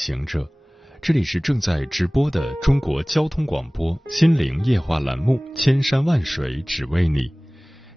行者，这里是正在直播的中国交通广播心灵夜话栏目《千山万水只为你》。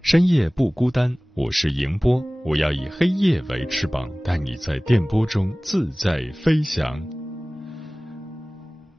深夜不孤单，我是迎波，我要以黑夜为翅膀，带你在电波中自在飞翔。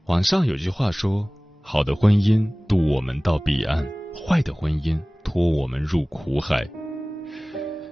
网上有句话说：“好的婚姻渡我们到彼岸，坏的婚姻拖我们入苦海。”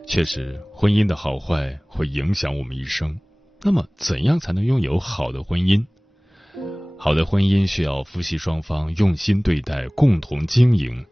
确实，婚姻的好坏会影响我们一生。那么，怎样才能拥有好的婚姻？好的婚姻需要夫妻双方用心对待，共同经营。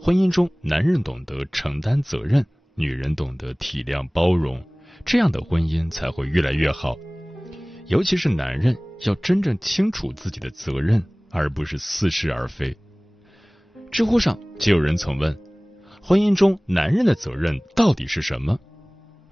婚姻中，男人懂得承担责任，女人懂得体谅包容，这样的婚姻才会越来越好。尤其是男人要真正清楚自己的责任，而不是似是而非。知乎上就有人曾问：婚姻中男人的责任到底是什么？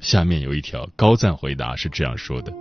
下面有一条高赞回答是这样说的：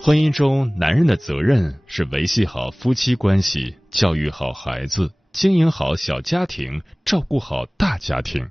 婚姻中男人的责任是维系好夫妻关系，教育好孩子。经营好小家庭，照顾好大家庭。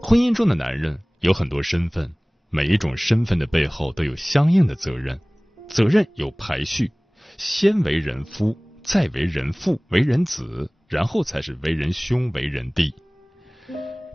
婚姻中的男人有很多身份，每一种身份的背后都有相应的责任，责任有排序：先为人夫，再为人父、为人子，然后才是为人兄、为人弟。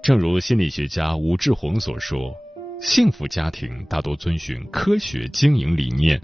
正如心理学家吴志红所说，幸福家庭大多遵循科学经营理念。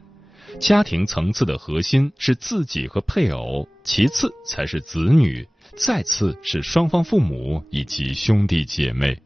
家庭层次的核心是自己和配偶，其次才是子女，再次是双方父母以及兄弟姐妹。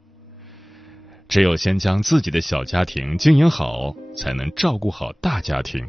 只有先将自己的小家庭经营好，才能照顾好大家庭。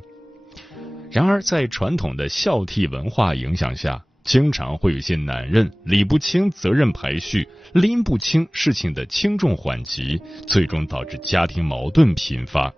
然而，在传统的孝悌文化影响下，经常会有些男人理不清责任排序，拎不清事情的轻重缓急，最终导致家庭矛盾频发。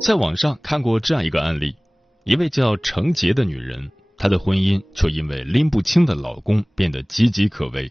在网上看过这样一个案例：一位叫程洁的女人，她的婚姻却因为拎不清的老公变得岌岌可危。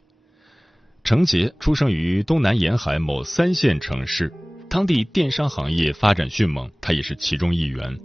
程洁出生于东南沿海某三线城市，当地电商行业发展迅猛，他也是其中一员。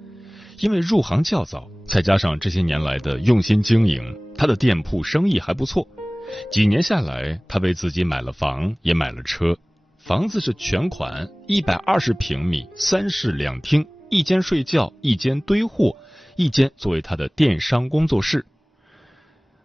因为入行较早，再加上这些年来的用心经营，他的店铺生意还不错。几年下来，他为自己买了房，也买了车。房子是全款，一百二十平米，三室两厅，一间睡觉，一间堆货，一间作为他的电商工作室。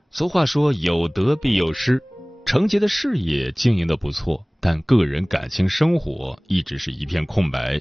俗话说有得必有失，程杰的事业经营的不错，但个人感情生活一直是一片空白。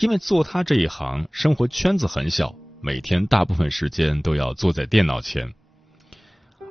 因为做他这一行，生活圈子很小，每天大部分时间都要坐在电脑前。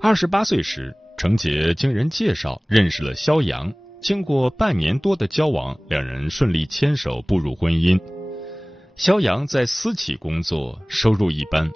二十八岁时，程杰经人介绍认识了肖阳。经过半年多的交往，两人顺利牵手步入婚姻。肖阳在私企工作，收入一般。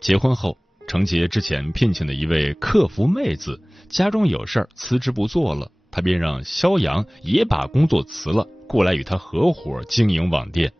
结婚后，程杰之前聘请的一位客服妹子家中有事儿辞职不做了，他便让肖阳也把工作辞了，过来与他合伙经营网店。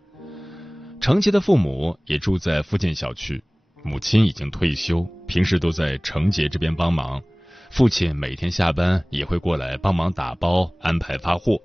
程杰的父母也住在附近小区，母亲已经退休，平时都在程杰这边帮忙。父亲每天下班也会过来帮忙打包、安排发货。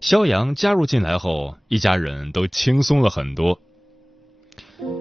肖阳加入进来后，一家人都轻松了很多。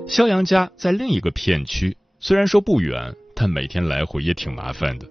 肖阳家在另一个片区，虽然说不远，但每天来回也挺麻烦的。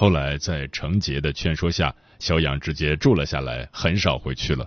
后来在程杰的劝说下，肖阳直接住了下来，很少回去了。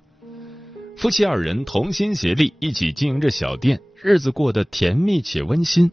夫妻二人同心协力，一起经营着小店，日子过得甜蜜且温馨。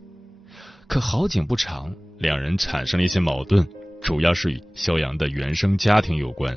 可好景不长，两人产生了一些矛盾。主要是与肖阳的原生家庭有关。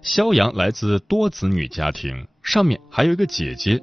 肖阳来自多子女家庭，上面还有一个姐姐。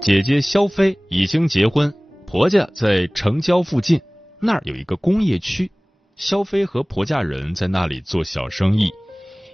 姐姐肖飞已经结婚，婆家在城郊附近，那儿有一个工业区。肖飞和婆家人在那里做小生意，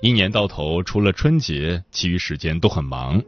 一年到头除了春节，其余时间都很忙。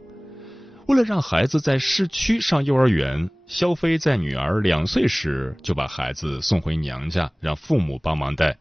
为了让孩子在市区上幼儿园，肖飞在女儿两岁时就把孩子送回娘家，让父母帮忙带。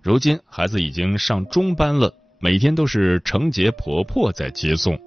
如今孩子已经上中班了，每天都是程洁婆婆在接送。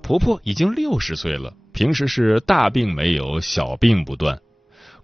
婆婆已经六十岁了，平时是大病没有，小病不断。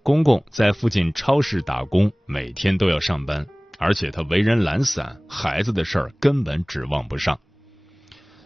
公公在附近超市打工，每天都要上班，而且他为人懒散，孩子的事儿根本指望不上。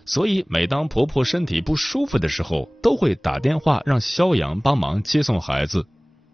所以，每当婆婆身体不舒服的时候，都会打电话让肖阳帮忙接送孩子。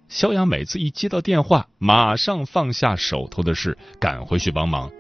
肖阳每次一接到电话，马上放下手头的事，赶回去帮忙。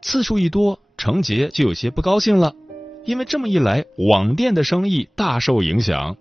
次数一多，程杰就有些不高兴了。因为这么一来，网店的生意大受影响，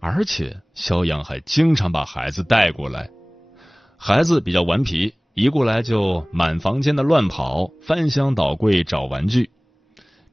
而且肖阳还经常把孩子带过来。孩子比较顽皮，一过来就满房间的乱跑，翻箱倒柜找玩具。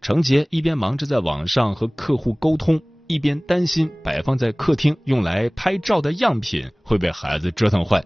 程杰一边忙着在网上和客户沟通，一边担心摆放在客厅用来拍照的样品会被孩子折腾坏。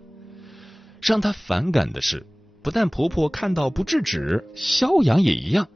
让他反感的是，不但婆婆看到不制止，肖阳也一样。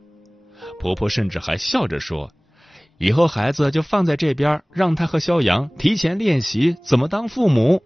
婆婆甚至还笑着说：“以后孩子就放在这边，让他和肖阳提前练习怎么当父母。”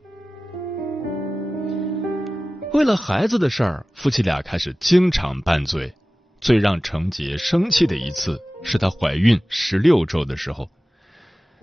为了孩子的事儿，夫妻俩开始经常拌嘴。最让程洁生气的一次，是她怀孕十六周的时候。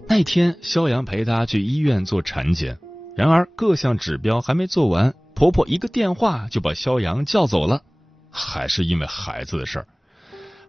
那天，肖阳陪她去医院做产检，然而各项指标还没做完，婆婆一个电话就把肖阳叫走了，还是因为孩子的事儿。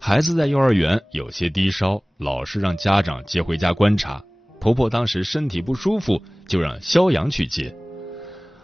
孩子在幼儿园有些低烧，老师让家长接回家观察。婆婆当时身体不舒服，就让肖阳去接。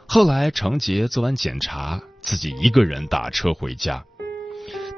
后来程杰做完检查，自己一个人打车回家。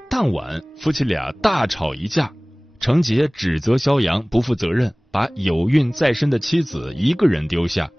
当晚夫妻俩大吵一架，程杰指责肖阳不负责任，把有孕在身的妻子一个人丢下。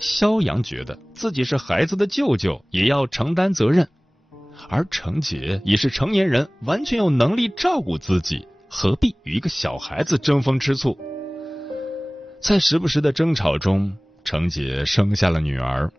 肖阳觉得自己是孩子的舅舅，也要承担责任。而程杰也是成年人，完全有能力照顾自己，何必与一个小孩子争风吃醋？在时不时的争吵中，程杰生下了女儿。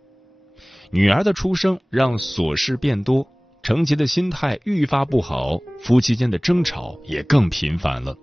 女儿的出生让琐事变多，程杰的心态愈发不好，夫妻间的争吵也更频繁了。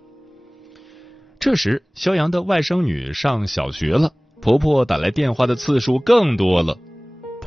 这时，肖阳的外甥女上小学了，婆婆打来电话的次数更多了。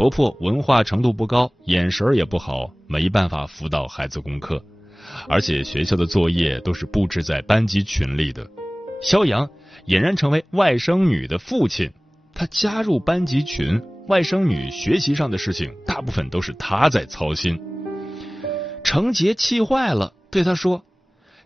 婆婆文化程度不高，眼神也不好，没办法辅导孩子功课，而且学校的作业都是布置在班级群里的。肖阳俨然成为外甥女的父亲，他加入班级群，外甥女学习上的事情大部分都是他在操心。程杰气坏了，对他说：“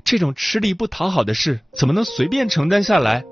这种吃力不讨好的事，怎么能随便承担下来？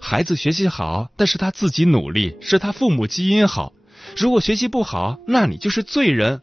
孩子学习好，但是他自己努力，是他父母基因好。”如果学习不好，那你就是罪人。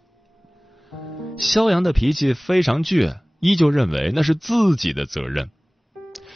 肖阳的脾气非常倔，依旧认为那是自己的责任。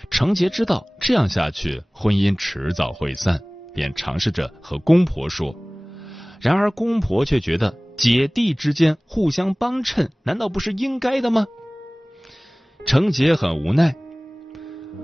程杰知道这样下去婚姻迟早会散，便尝试着和公婆说。然而公婆却觉得姐弟之间互相帮衬，难道不是应该的吗？程杰很无奈。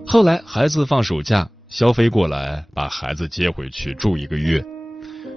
后来孩子放暑假，肖飞过来把孩子接回去住一个月。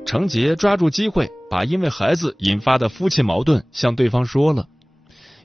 程杰抓住机会，把因为孩子引发的夫妻矛盾向对方说了。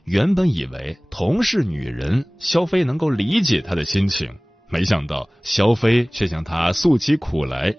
原本以为同是女人，肖飞能够理解他的心情，没想到肖飞却向他诉起苦来。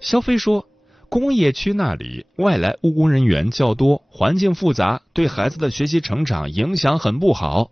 肖飞说：“工业区那里外来务工人员较多，环境复杂，对孩子的学习成长影响很不好。”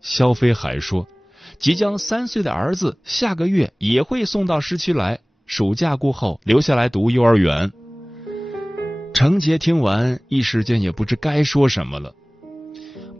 肖飞还说：“即将三岁的儿子下个月也会送到市区来。”暑假过后留下来读幼儿园。程杰听完，一时间也不知该说什么了。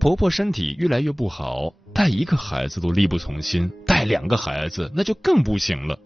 婆婆身体越来越不好，带一个孩子都力不从心，带两个孩子那就更不行了。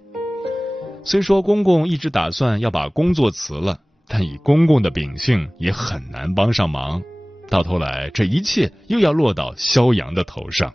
虽说公公一直打算要把工作辞了，但以公公的秉性也很难帮上忙。到头来，这一切又要落到肖阳的头上。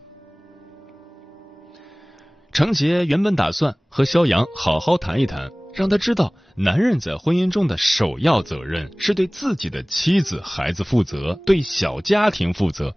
程杰原本打算和肖阳好好谈一谈，让他知道男人在婚姻中的首要责任是对自己的妻子、孩子负责，对小家庭负责。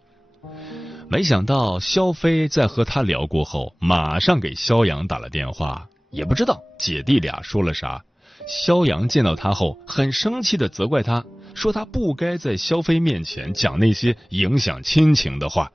没想到肖飞在和他聊过后，马上给肖阳打了电话，也不知道姐弟俩说了啥。肖阳见到他后，很生气的责怪他，说他不该在肖飞面前讲那些影响亲情的话。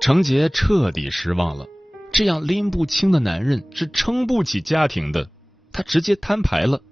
程杰彻底失望了。这样拎不清的男人是撑不起家庭的，他直接摊牌了。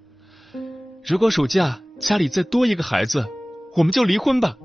如果暑假家里再多一个孩子，我们就离婚吧。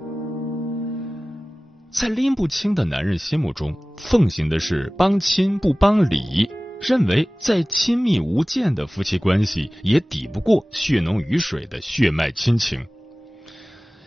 在拎不清的男人心目中，奉行的是帮亲不帮理，认为再亲密无间的夫妻关系也抵不过血浓于水的血脉亲情。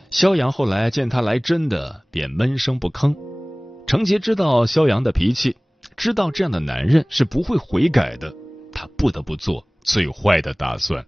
肖阳后来见他来真的，便闷声不吭。程杰知道肖阳的脾气，知道这样的男人是不会悔改的，他不得不做最坏的打算。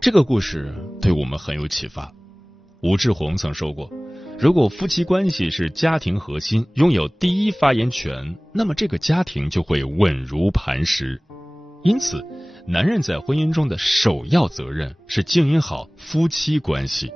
这个故事对我们很有启发。吴志红曾说过：“如果夫妻关系是家庭核心，拥有第一发言权，那么这个家庭就会稳如磐石。因此，男人在婚姻中的首要责任是经营好夫妻关系。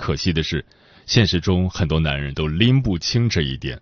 可惜的是，现实中很多男人都拎不清这一点。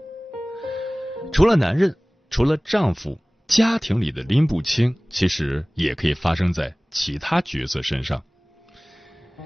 除了男人，除了丈夫，家庭里的拎不清，其实也可以发生在。”其他角色身上。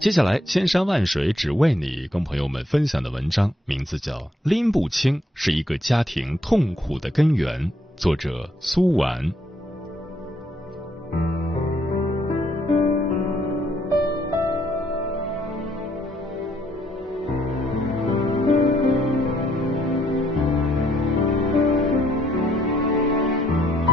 接下来，千山万水只为你，跟朋友们分享的文章名字叫《拎不清是一个家庭痛苦的根源》，作者苏婉。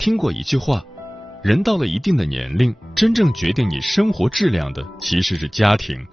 听过一句话，人到了一定的年龄，真正决定你生活质量的其实是家庭。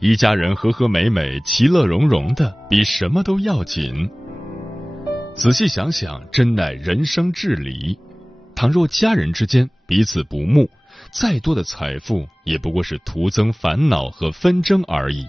一家人和和美美、其乐融融的，比什么都要紧。仔细想想，真乃人生至理。倘若家人之间彼此不睦，再多的财富也不过是徒增烦恼和纷争而已。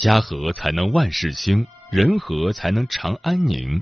家和才能万事兴，人和才能长安宁。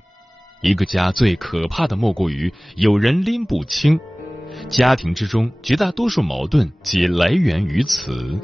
一个家最可怕的莫过于有人拎不清，家庭之中绝大多数矛盾皆来源于此。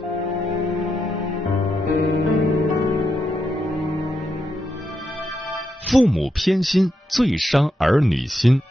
父母偏心最伤儿女心。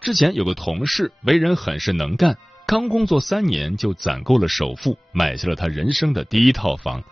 之前有个同事为人很是能干，刚工作三年就攒够了首付，买下了他人生的第一套房。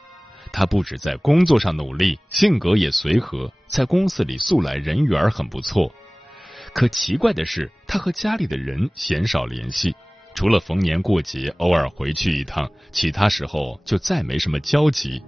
他不止在工作上努力，性格也随和，在公司里素来人缘很不错。可奇怪的是，他和家里的人鲜少联系，除了逢年过节偶尔回去一趟，其他时候就再没什么交集。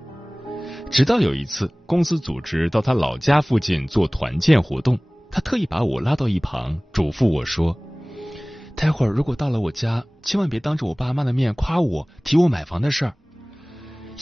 直到有一次，公司组织到他老家附近做团建活动，他特意把我拉到一旁，嘱咐我说：“待会儿如果到了我家，千万别当着我爸妈的面夸我，提我买房的事儿。”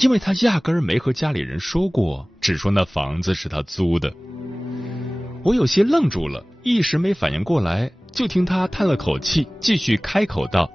因为他压根儿没和家里人说过，只说那房子是他租的。我有些愣住了，一时没反应过来，就听他叹了口气，继续开口道：“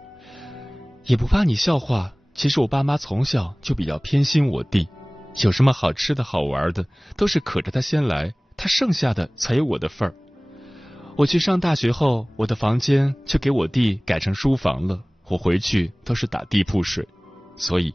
也不怕你笑话，其实我爸妈从小就比较偏心我弟，有什么好吃的好玩的，都是可着他先来，他剩下的才有我的份儿。我去上大学后，我的房间就给我弟改成书房了，我回去都是打地铺睡，所以。”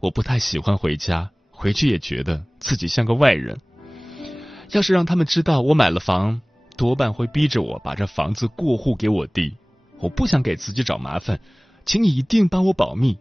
我不太喜欢回家，回去也觉得自己像个外人。要是让他们知道我买了房，多半会逼着我把这房子过户给我弟。我不想给自己找麻烦，请你一定帮我保密。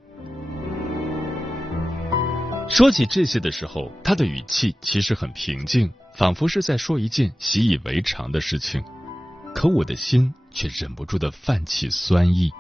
说起这些的时候，他的语气其实很平静，仿佛是在说一件习以为常的事情。可我的心却忍不住的泛起酸意。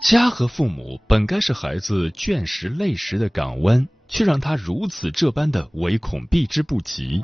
家和父母本该是孩子倦时累时的港湾，却让他如此这般的唯恐避之不及。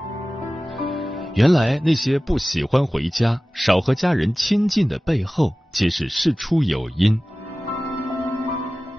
原来那些不喜欢回家、少和家人亲近的背后，皆是事出有因。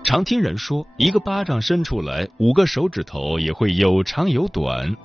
常听人说，一个巴掌伸出来，五个手指头也会有长有短。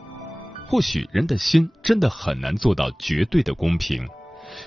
或许人的心真的很难做到绝对的公平。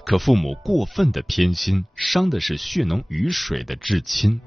可父母过分的偏心，伤的是血浓于水的至亲。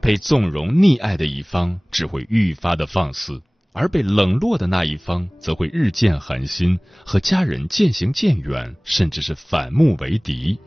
被纵容溺爱的一方，只会愈发的放肆；而被冷落的那一方，则会日渐寒心，和家人渐行渐远，甚至是反目为敌。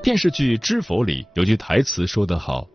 电视剧《知否》里有句台词说得好：“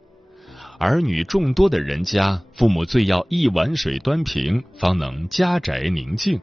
儿女众多的人家，父母最要一碗水端平，方能家宅宁静。”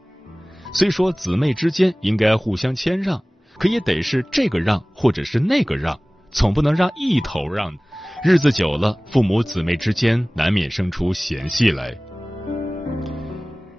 虽说姊妹之间应该互相谦让，可也得是这个让或者是那个让，总不能让一头让。日子久了，父母姊妹之间难免生出嫌隙来。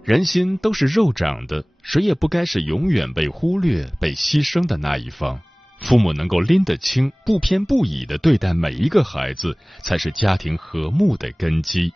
人心都是肉长的，谁也不该是永远被忽略、被牺牲的那一方。父母能够拎得清，不偏不倚的对待每一个孩子，才是家庭和睦的根基。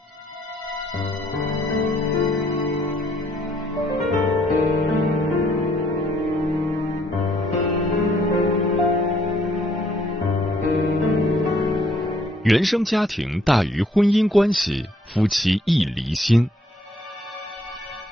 原生家庭大于婚姻关系，夫妻易离心。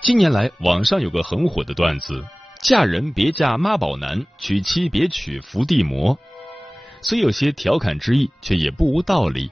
近年来，网上有个很火的段子：嫁人别嫁妈宝男，娶妻别娶伏地魔。虽有些调侃之意，却也不无道理。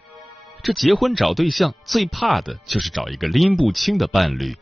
这结婚找对象最怕的就是找一个拎不清的伴侣，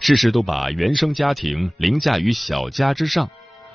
事事都把原生家庭凌驾于小家之上，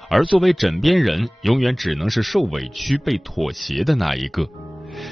而作为枕边人，永远只能是受委屈、被妥协的那一个。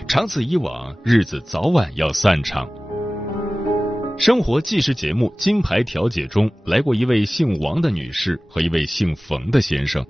长此以往，日子早晚要散场。生活纪实节目《金牌调解》中来过一位姓王的女士和一位姓冯的先生。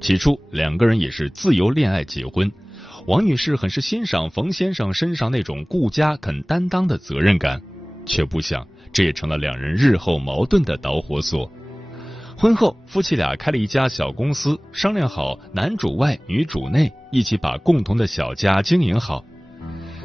起初，两个人也是自由恋爱结婚。王女士很是欣赏冯先生身上那种顾家肯担当的责任感，却不想这也成了两人日后矛盾的导火索。婚后，夫妻俩开了一家小公司，商量好男主外女主内，一起把共同的小家经营好。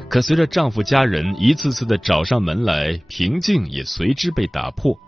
可随着丈夫家人一次次的找上门来，平静也随之被打破。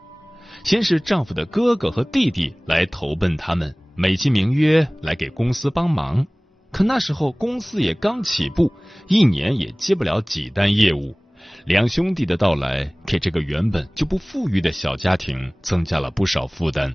先是丈夫的哥哥和弟弟来投奔他们，美其名曰来给公司帮忙。可那时候公司也刚起步，一年也接不了几单业务。两兄弟的到来，给这个原本就不富裕的小家庭增加了不少负担。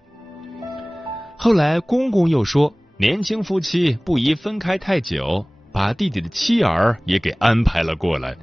后来，公公又说，年轻夫妻不宜分开太久，把弟弟的妻儿也给安排了过来。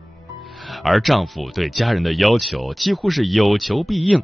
而丈夫对家人的要求几乎是有求必应，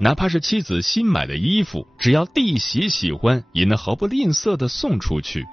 哪怕是妻子新买的衣服，只要弟媳喜欢，也能毫不吝啬的送出去。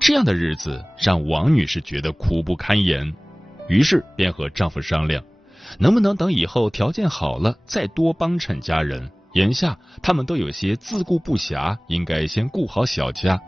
这样的日子让王女士觉得苦不堪言，于是便和丈夫商量，能不能等以后条件好了再多帮衬家人。眼下他们都有些自顾不暇，应该先顾好小家。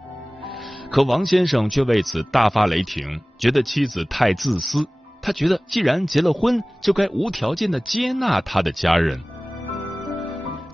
可王先生却为此大发雷霆，觉得妻子太自私。他觉得既然结了婚，就该无条件的接纳他的家人。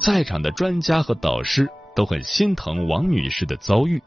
在场的专家和导师都很心疼王女士的遭遇。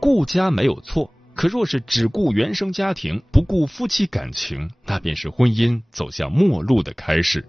顾家没有错，可若是只顾原生家庭，不顾夫妻感情，那便是婚姻走向末路的开始。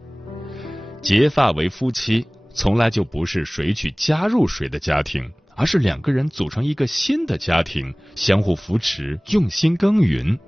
结发为夫妻。从来就不是谁去加入谁的家庭，而是两个人组成一个新的家庭，相互扶持，用心耕耘。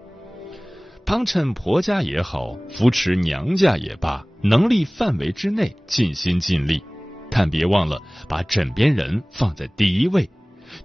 帮衬婆家也好，扶持娘家也罢，能力范围之内尽心尽力，但别忘了把枕边人放在第一位，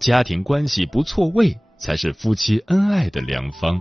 家庭关系不错位才是夫妻恩爱的良方。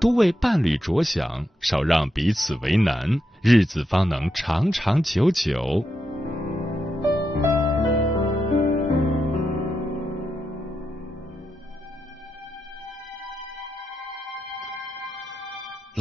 多为伴侣着想，少让彼此为难，日子方能长长久久。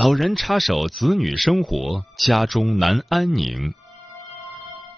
老人插手子女生活，家中难安宁。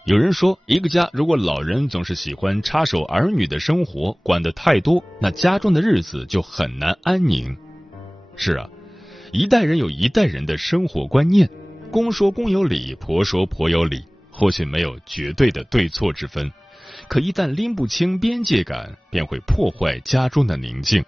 有人说，一个家如果老人总是喜欢插手儿女的生活，管得太多，那家中的日子就很难安宁。是啊，一代人有一代人的生活观念，公说公有理，婆说婆有理，或许没有绝对的对错之分，可一旦拎不清边界感，便会破坏家中的宁静。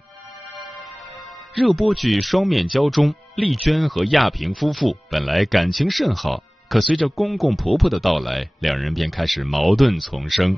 热播剧《双面胶》中，丽娟和亚平夫妇本来感情甚好，可随着公公婆婆的到来，两人便开始矛盾丛生。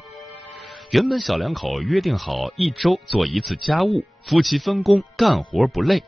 原本小两口约定好一周做一次家务，夫妻分工，干活不累。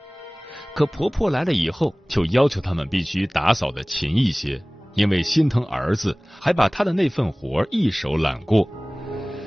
可婆婆来了以后，就要求他们必须打扫的勤一些，因为心疼儿子，还把他的那份活一手揽过。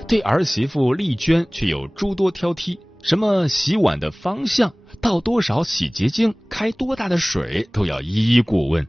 对儿媳妇丽娟却有诸多挑剔。什么洗碗的方向，倒多少洗洁精，开多大的水，都要一一过问。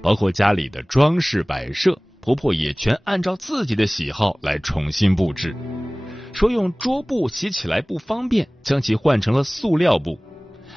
包括家里的装饰摆设，婆婆也全按照自己的喜好来重新布置。说用桌布洗起来不方便，将其换成了塑料布。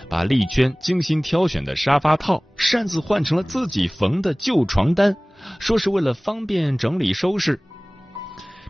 把丽娟精心挑选的沙发套擅自换成了自己缝的旧床单，说是为了方便整理收拾。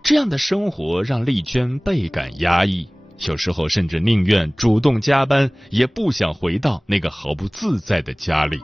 这样的生活让丽娟倍感压抑。有时候甚至宁愿主动加班，也不想回到那个毫不自在的家里。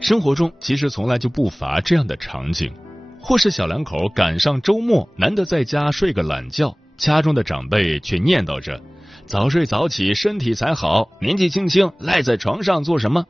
生活中其实从来就不乏这样的场景：或是小两口赶上周末，难得在家睡个懒觉，家中的长辈却念叨着：“早睡早起，身体才好。年纪轻轻赖在床上做什么？”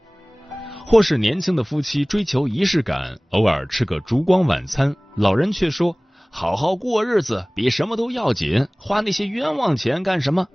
或是年轻的夫妻追求仪式感，偶尔吃个烛光晚餐，老人却说：“好好过日子比什么都要紧，花那些冤枉钱干什么？”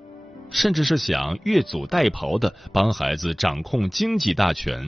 甚至是想越俎代庖的帮孩子掌控经济大权。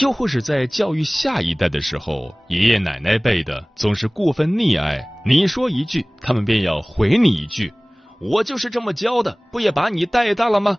又或是在教育下一代的时候，爷爷奶奶辈的总是过分溺爱，你说一句，他们便要回你一句：“我就是这么教的，不也把你带大了吗？”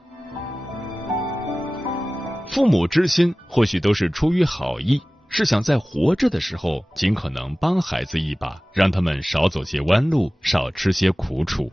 父母之心或许都是出于好意，是想在活着的时候尽可能帮孩子一把，让他们少走些弯路，少吃些苦楚。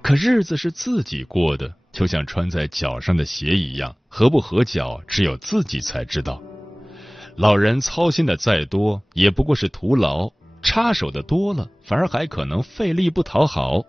可日子是自己过的。就像穿在脚上的鞋一样，合不合脚，只有自己才知道。老人操心的再多，也不过是徒劳；插手的多了，反而还可能费力不讨好。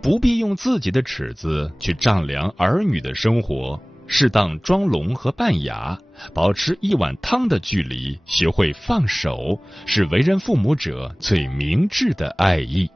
不必用自己的尺子去丈量儿女的生活，适当装聋和扮哑，保持一碗汤的距离，学会放手，是为人父母者最明智的爱意。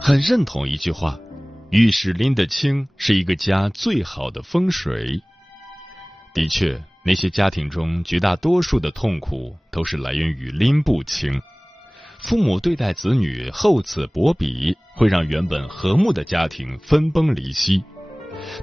很认同一句话：浴室拎得清是一个家最好的风水。的确，那些家庭中绝大多数的痛苦都是来源于拎不清。父母对待子女厚此薄彼，会让原本和睦的家庭分崩离析；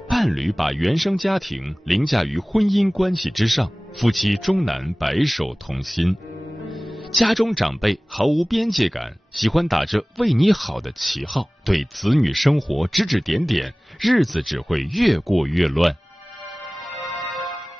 伴侣把原生家庭凌驾于婚姻关系之上，夫妻终难白首同心。家中长辈毫无边界感，喜欢打着为你好的旗号，对子女生活指指点点，日子只会越过越乱。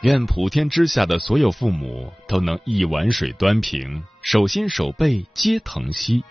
愿普天之下的所有父母都能一碗水端平，手心手背皆疼惜。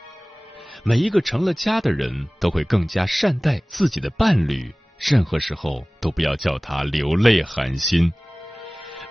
每一个成了家的人都会更加善待自己的伴侣，任何时候都不要叫他流泪寒心。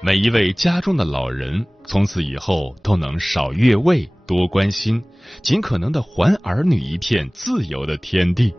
每一位家中的老人，从此以后都能少越位，多关心，尽可能的还儿女一片自由的天地。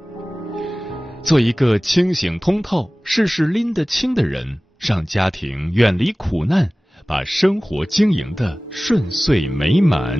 做一个清醒通透、事事拎得清的人，让家庭远离苦难，把生活经营的顺遂美满。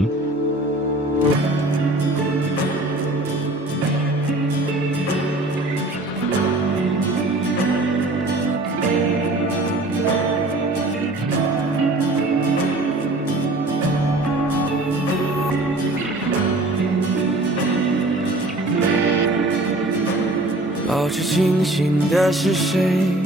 保持清醒的是谁？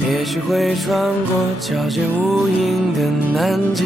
也许会穿过皎洁无垠的南极，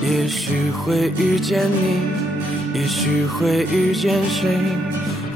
也许会遇见你，也许会遇见谁，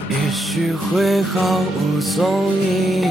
也许会毫无踪影。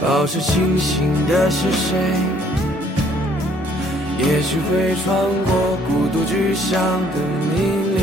保持清醒的是谁？也许会穿过孤独具象的迷离。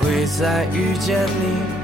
会再遇见你，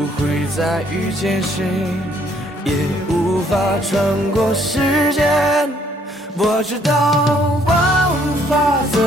不会再遇见谁，也无法穿过时间。我知道我无法走，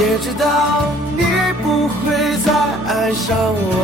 也知道你不会再爱上我，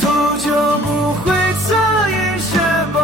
秃鹫不会侧影雪崩，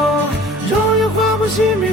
容颜划不熄灭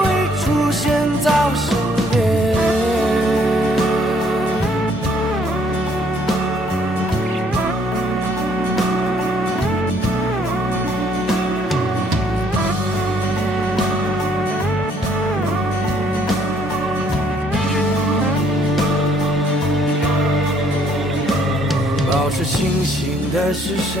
的是谁？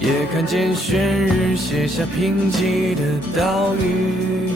也看见轩日写下贫瘠的岛屿。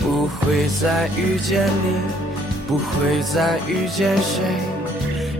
不会再遇见你，不会再遇见谁，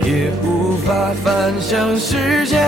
也无法反向时间。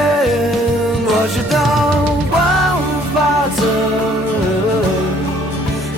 我知道万无法则，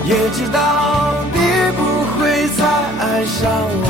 也知道你不会再爱上我。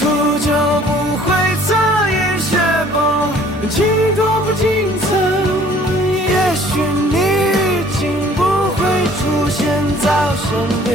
秃鹫不会侧影雪崩，情多不经意也许你已经不会出现在我身边。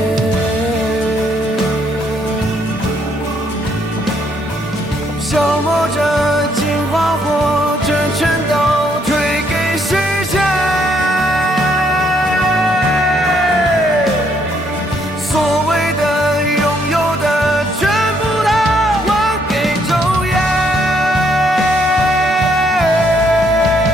消磨着金黄